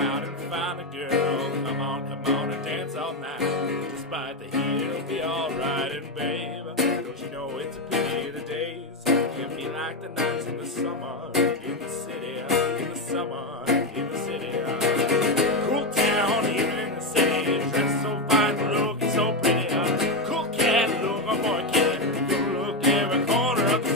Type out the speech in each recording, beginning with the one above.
out and find a girl. Come on, come on and dance all night. Despite the heat, it'll be alright. And babe, don't you know it's a pity the days can't be like the nights in the summer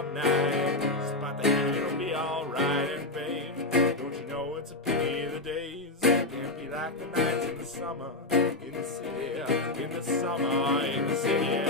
all night. Spot the heat, it'll be alright. And babe, don't you know it's a pity the days can't be like the nights in the summer in the city, in the summer in the city.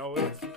Know it's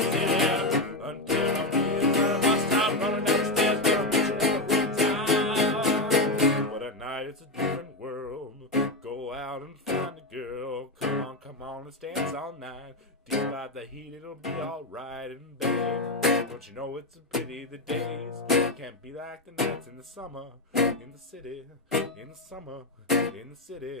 come dance all night. Despite the heat, it'll be alright. And babe, don't you know it's a pity the days can't be like the nights in the summer in the city, in the summer in the city.